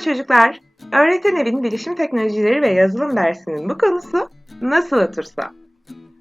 çocuklar. Öğreten Evin Bilişim Teknolojileri ve Yazılım dersinin bu konusu nasıl otursa.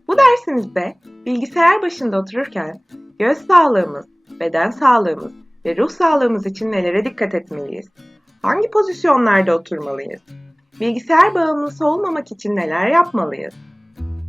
Bu dersimizde bilgisayar başında otururken göz sağlığımız, beden sağlığımız ve ruh sağlığımız için nelere dikkat etmeliyiz? Hangi pozisyonlarda oturmalıyız? Bilgisayar bağımlısı olmamak için neler yapmalıyız?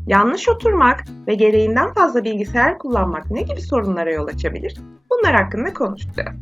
Yanlış oturmak ve gereğinden fazla bilgisayar kullanmak ne gibi sorunlara yol açabilir? Bunlar hakkında konuşacağız.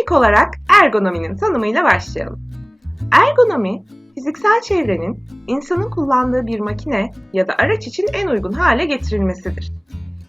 İlk olarak ergonominin tanımıyla başlayalım. Ergonomi, fiziksel çevrenin insanın kullandığı bir makine ya da araç için en uygun hale getirilmesidir.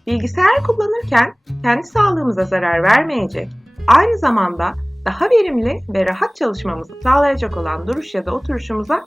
Bilgisayar kullanırken kendi sağlığımıza zarar vermeyecek, aynı zamanda daha verimli ve rahat çalışmamızı sağlayacak olan duruş ya da oturuşumuza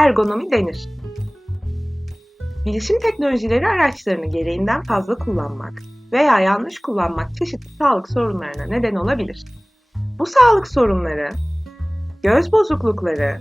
ergonomi denir. Bilişim teknolojileri araçlarını gereğinden fazla kullanmak veya yanlış kullanmak çeşitli sağlık sorunlarına neden olabilir. Bu sağlık sorunları, göz bozuklukları,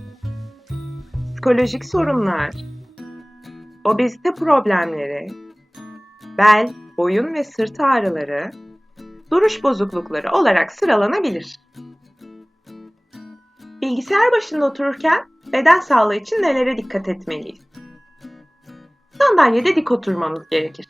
psikolojik sorunlar, obezite problemleri, bel, boyun ve sırt ağrıları, duruş bozuklukları olarak sıralanabilir. Bilgisayar başında otururken beden sağlığı için nelere dikkat etmeliyiz? Sandalyede dik oturmamız gerekir.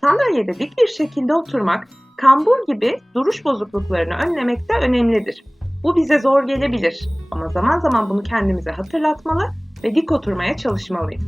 Sandalyede dik bir şekilde oturmak kambur gibi duruş bozukluklarını önlemekte önemlidir. Bu bize zor gelebilir ama zaman zaman bunu kendimize hatırlatmalı ve dik oturmaya çalışmalıyız.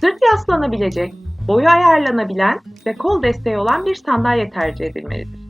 Sırt yaslanabilecek, boyu ayarlanabilen ve kol desteği olan bir sandalye tercih edilmelidir.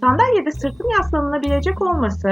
Sandalyede sırtın yaslanılabilecek olması,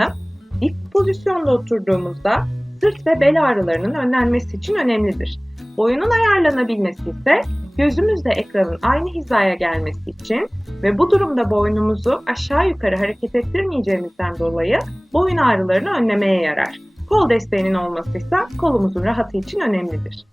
dik pozisyonda oturduğumuzda sırt ve bel ağrılarının önlenmesi için önemlidir. Boyunun ayarlanabilmesi ise gözümüzle ekranın aynı hizaya gelmesi için ve bu durumda boynumuzu aşağı yukarı hareket ettirmeyeceğimizden dolayı boyun ağrılarını önlemeye yarar. Kol desteğinin olması ise kolumuzun rahatı için önemlidir.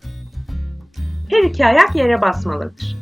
Her iki ayak yere basmalıdır.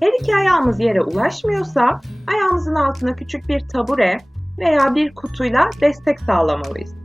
Her iki ayağımız yere ulaşmıyorsa ayağımızın altına küçük bir tabure veya bir kutuyla destek sağlamalıyız.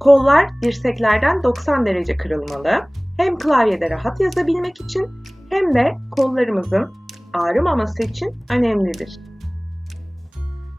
Kollar dirseklerden 90 derece kırılmalı. Hem klavyede rahat yazabilmek için hem de kollarımızın ağrımaması için önemlidir.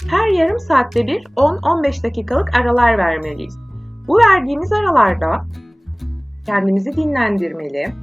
Her yarım saatte bir 10-15 dakikalık aralar vermeliyiz. Bu verdiğimiz aralarda kendimizi dinlendirmeli,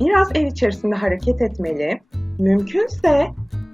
biraz ev içerisinde hareket etmeli, mümkünse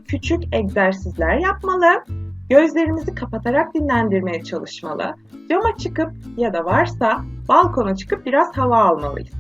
küçük egzersizler yapmalı, gözlerimizi kapatarak dinlendirmeye çalışmalı, cama çıkıp ya da varsa balkona çıkıp biraz hava almalıyız.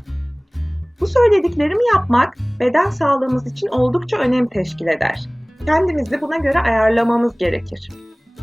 Bu söylediklerimi yapmak beden sağlığımız için oldukça önem teşkil eder. Kendimizi buna göre ayarlamamız gerekir.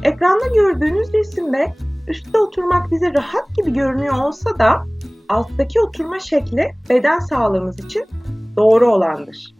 Ekranda gördüğünüz resimde üstte oturmak bize rahat gibi görünüyor olsa da alttaki oturma şekli beden sağlığımız için doğru olandır.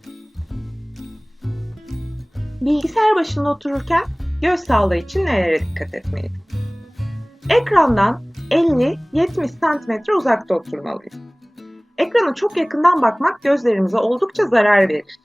Bilgisayar başında otururken göz sağlığı için nelere dikkat etmeliyiz? Ekrandan 50-70 cm uzakta oturmalıyız. Ekrana çok yakından bakmak gözlerimize oldukça zarar verir.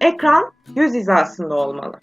Ekran göz hizasında olmalı.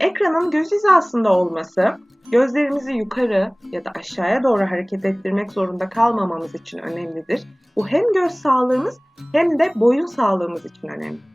Ekranın göz hizasında olması gözlerimizi yukarı ya da aşağıya doğru hareket ettirmek zorunda kalmamamız için önemlidir. Bu hem göz sağlığımız hem de boyun sağlığımız için önemli.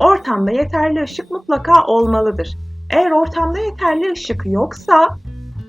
Ortamda yeterli ışık mutlaka olmalıdır. Eğer ortamda yeterli ışık yoksa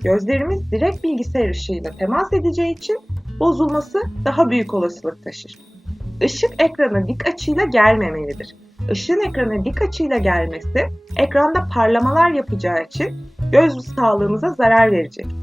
gözlerimiz direkt bilgisayar ışığıyla temas edeceği için bozulması daha büyük olasılık taşır. Işık ekrana dik açıyla gelmemelidir. Işığın ekrana dik açıyla gelmesi ekranda parlamalar yapacağı için göz sağlığımıza zarar verecektir.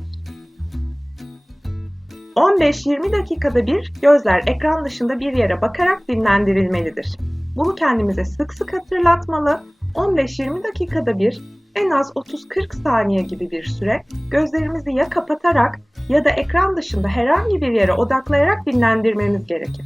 15-20 dakikada bir gözler ekran dışında bir yere bakarak dinlendirilmelidir. Bunu kendimize sık sık hatırlatmalı. 15-20 dakikada bir en az 30-40 saniye gibi bir süre gözlerimizi ya kapatarak ya da ekran dışında herhangi bir yere odaklayarak dinlendirmemiz gerekir.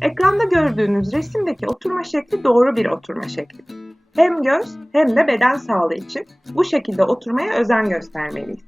Ekranda gördüğünüz resimdeki oturma şekli doğru bir oturma şekli. Hem göz hem de beden sağlığı için bu şekilde oturmaya özen göstermeliyiz.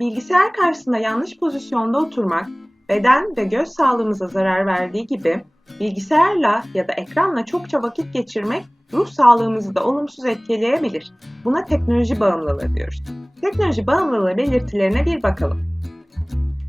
Bilgisayar karşısında yanlış pozisyonda oturmak beden ve göz sağlığımıza zarar verdiği gibi bilgisayarla ya da ekranla çokça vakit geçirmek ruh sağlığımızı da olumsuz etkileyebilir. Buna teknoloji bağımlılığı diyoruz. Teknoloji bağımlılığı belirtilerine bir bakalım.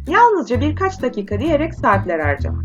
Yalnızca birkaç dakika diyerek saatler harcamak.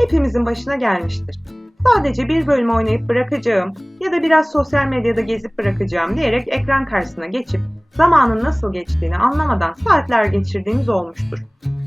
Hepimizin başına gelmiştir. sadece bir bölüm oynayıp bırakacağım ya da biraz sosyal medyada gezip bırakacağım diyerek ekran karşısına geçip zamanın nasıl geçtiğini anlamadan saatler geçirdiğimiz olmuştur.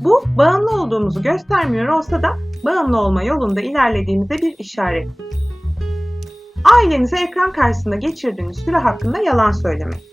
Bu bağımlı olduğumuzu göstermiyor olsa da bağımlı olma yolunda ilerlediğimize bir işaret. Ailenize ekran karşısında geçirdiğiniz süre hakkında yalan söylemek.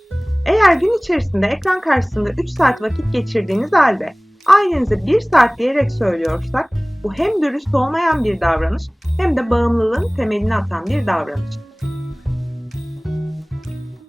Eğer gün içerisinde ekran karşısında 3 saat vakit geçirdiğiniz halde ailenize 1 saat diyerek söylüyorsak bu hem dürüst olmayan bir davranış hem de bağımlılığın temelini atan bir davranış.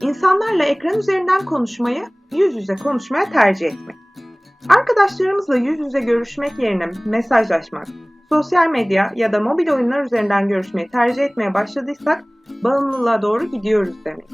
İnsanlarla ekran üzerinden konuşmayı yüz yüze konuşmaya tercih etmek. Arkadaşlarımızla yüz yüze görüşmek yerine mesajlaşmak, sosyal medya ya da mobil oyunlar üzerinden görüşmeyi tercih etmeye başladıysak bağımlılığa doğru gidiyoruz demek.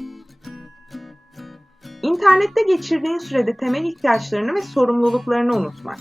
İnternette geçirdiğin sürede temel ihtiyaçlarını ve sorumluluklarını unutmak.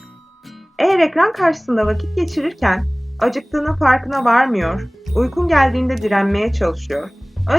Eğer ekran karşısında vakit geçirirken acıktığının farkına varmıyor, uykun geldiğinde direnmeye çalışıyor,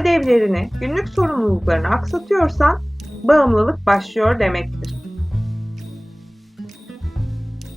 ödevlerini, günlük sorumluluklarını aksatıyorsan bağımlılık başlıyor demektir.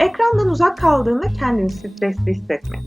Ekrandan uzak kaldığında kendini stresli hissetme.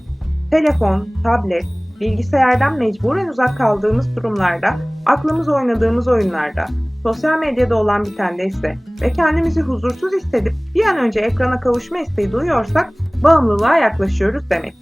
Telefon, tablet, bilgisayardan mecburen uzak kaldığımız durumlarda, aklımız oynadığımız oyunlarda, sosyal medyada olan bitende ise ve kendimizi huzursuz hissedip bir an önce ekrana kavuşma isteği duyuyorsak bağımlılığa yaklaşıyoruz demek.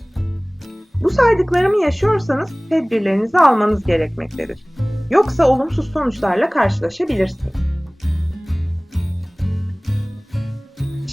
Bu saydıklarımı yaşıyorsanız tedbirlerinizi almanız gerekmektedir. Yoksa olumsuz sonuçlarla karşılaşabilirsiniz.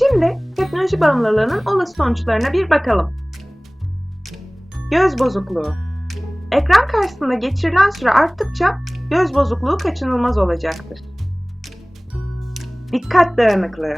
Şimdi teknoloji bağımlılığının olası sonuçlarına bir bakalım. Göz bozukluğu. Ekran karşısında geçirilen süre arttıkça göz bozukluğu kaçınılmaz olacaktır. Dikkat dağınıklığı.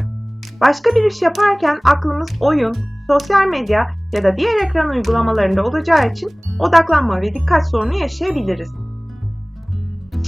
Başka bir iş yaparken aklımız oyun, sosyal medya ya da diğer ekran uygulamalarında olacağı için odaklanma ve dikkat sorunu yaşayabiliriz.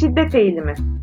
Şiddet eğilimi.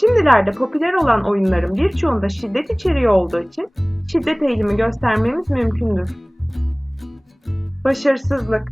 Şimdilerde popüler olan oyunların birçoğunda şiddet içeriği olduğu için şiddet eğilimi göstermemiz mümkündür. Başarısızlık.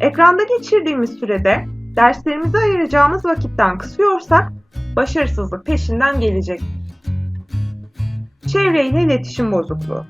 Ekranda geçirdiğimiz sürede derslerimize ayıracağımız vakitten kısıyorsak başarısızlık peşinden gelecek. Çevreyle iletişim bozukluğu.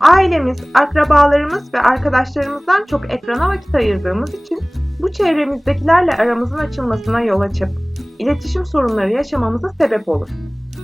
Ailemiz, akrabalarımız ve arkadaşlarımızdan çok ekrana vakit ayırdığımız için bu çevremizdekilerle aramızın açılmasına yol açıp iletişim sorunları yaşamamıza sebep olur.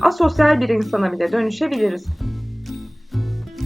Asosyal bir insana bile dönüşebiliriz.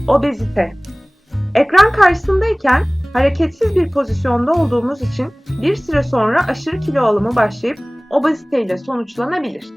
Obezite. Ekran karşısındayken hareketsiz bir pozisyonda olduğumuz için bir süre sonra aşırı kilo alımı başlayıp obeziteyle sonuçlanabilir.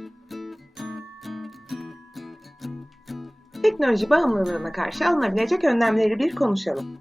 Teknoloji bağımlılığına karşı alınabilecek önlemleri bir konuşalım.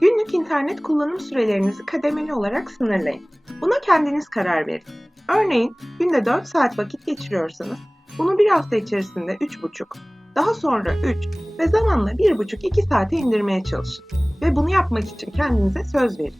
Günlük internet kullanım sürelerinizi kademeli olarak sınırlayın. Buna kendiniz karar verin. Örneğin günde 4 saat vakit geçiriyorsanız bunu bir hafta içerisinde 3,5, daha sonra 3 ve zamanla 1,5-2 saate indirmeye çalışın. Ve bunu yapmak için kendinize söz verin.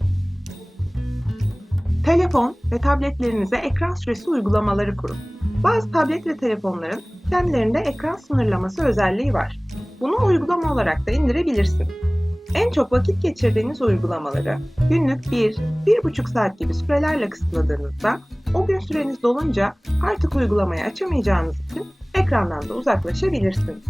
Telefon ve tabletlerinize ekran süresi uygulamaları kurun. Bazı tablet ve telefonların kendilerinde ekran sınırlaması özelliği var. Bunu uygulama olarak da indirebilirsin. En çok vakit geçirdiğiniz uygulamaları günlük 1-1,5 saat gibi sürelerle kısıtladığınızda o gün süreniz dolunca artık uygulamayı açamayacağınız için ekrandan da uzaklaşabilirsiniz.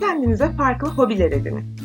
Kendinize farklı hobiler edinin.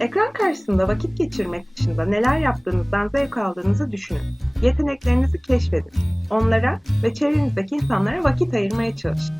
Ekran karşısında vakit geçirmek dışında neler yaptığınızdan zevk aldığınızı düşünün. Yeteneklerinizi keşfedin. Onlara ve çevrenizdeki insanlara vakit ayırmaya çalışın.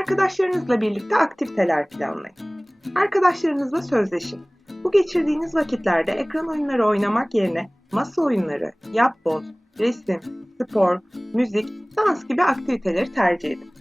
Arkadaşlarınızla birlikte aktiviteler planlayın. Arkadaşlarınızla sözleşin. Bu geçirdiğiniz vakitlerde ekran oyunları oynamak yerine masa oyunları, yapboz, resim, spor, müzik, dans gibi aktiviteleri tercih edin.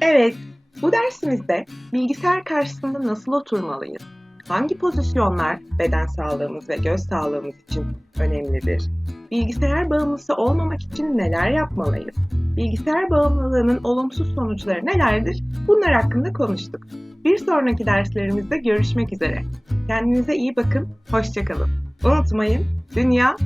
Evet, bu dersimizde bilgisayar karşısında nasıl oturmalıyız? Hangi pozisyonlar beden sağlığımız ve göz sağlığımız için önemlidir? Bilgisayar bağımlısı olmamak için neler yapmalıyız? Bilgisayar bağımlılığının olumsuz sonuçları nelerdir? Bunlar hakkında konuştuk. Bir sonraki derslerimizde görüşmek üzere. Kendinize iyi bakın, hoşçakalın. Unutmayın, dünya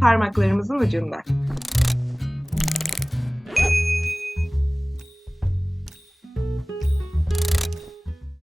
parmaklarımızın ucunda.